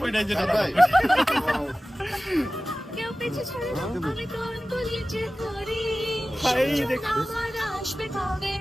পড়ে কেউ পিছু ছাড়ে আমি তোর গলি যে ধরি আমার আসবে কবে?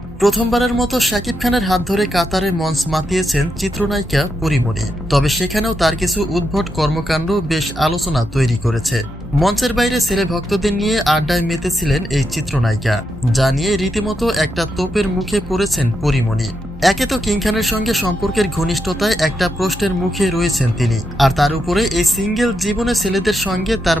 প্রথমবারের মতো শাকিব খানের হাত ধরে কাতারে মঞ্চ মাতিয়েছেন চিত্রনায়িকা পরিমণি। তবে সেখানেও তার কিছু উদ্ভট কর্মকাণ্ড বেশ আলোচনা তৈরি করেছে। মঞ্চের বাইরে ছেলে ভক্তদের নিয়ে আড্ডায় মেতেছিলেন এই চিত্রনায়িকা। যা নিয়ে রীতিমতো একটা তোপের মুখে পড়েছেন পরিমণি। একে তো কিং খানের সঙ্গে সম্পর্কের ঘনিষ্ঠতায় একটা প্রশ্নের মুখে রয়েছেন তিনি। আর তার উপরে এই সিঙ্গেল জীবনে ছেলেদের সঙ্গে তার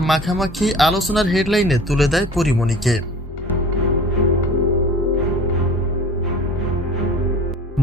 মাখামাখি আলোচনার হেডলাইনে তুলে দেয় পরিমণিকে।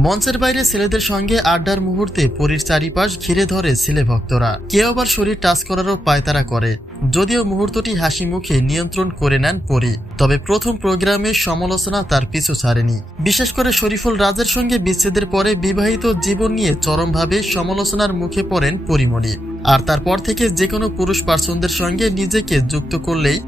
মঞ্চের বাইরে ছেলেদের সঙ্গে আড্ডার মুহূর্তে পরীর চারিপাশ ঘিরে ধরে ছেলে ভক্তরা। কেউ আবার শরীর টাচ করারও পায়তারা করে। যদিও মুহূর্তটি হাসি মুখে নিয়ন্ত্রণ করে নেন পরী, তবে প্রথম প্রোগ্রামে সমালোচনা তার পিছু ছাড়েনি। বিশেষ করে শরীফুল রাজের সঙ্গে বিচ্ছেদের পরে বিবাহিত জীবন নিয়ে চরমভাবে সমালোচনার মুখে পড়েন পরিমণি। আর তারপর থেকে যে কোনো পুরুষ পার্সনদের সঙ্গে নিজেকে যুক্ত করলেই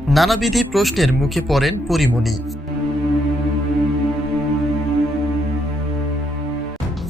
নানাবিধি প্রশ্নের মুখে পড়েন পরিমণি।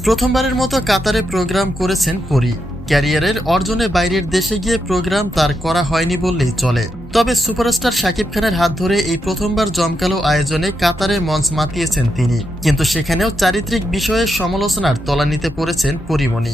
প্রথমবারের মতো কাতারে প্রোগ্রাম করেছেন পরি। ক্যারিয়ারের অর্জনে বাইরের দেশে গিয়ে প্রোগ্রাম তার করা হয়নি বললেই চলে। তবে সুপারস্টার শাকিব খানের হাত ধরে এই প্রথমবার জমকালো আয়োজনে কাতারে মঞ্চ মাতিয়েছেন তিনি। কিন্তু সেখানেও চারিত্রিক বিষয়ে সমালোচনার তলানিতে পড়েছেন পরিমণি।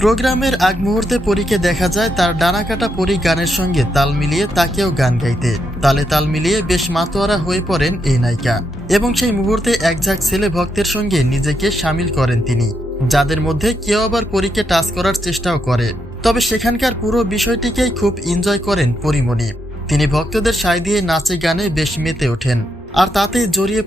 প্রোগ্রামের আগ মুহূর্তে পরীকে দেখা যায় তার ডানাকাটা পরী গানের সঙ্গে তাল মিলিয়ে তাকেও গান গাইতে। তালে তাল মিলিয়ে বেশ মাতোয়ারা হয়ে পড়েন এই নায়িকা। এবং সেই মুহূর্তে একঝাঁক ছেলে ভক্তের সঙ্গে নিজেকে সামিল করেন তিনি, যাদের মধ্যে কেউ আবার পরীকে টাচ করার চেষ্টাও করে। তবে সেখানকার পুরো বিষয়টিকেই খুব এনজয় করেন পরিমণি। তিনি ভক্তদের সায় দিয়ে নাচে গানে বেশ মেতে ওঠেন, আর তাতেই জড়িয়ে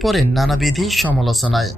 পড়েন নানাবিধি সমালোচনায়।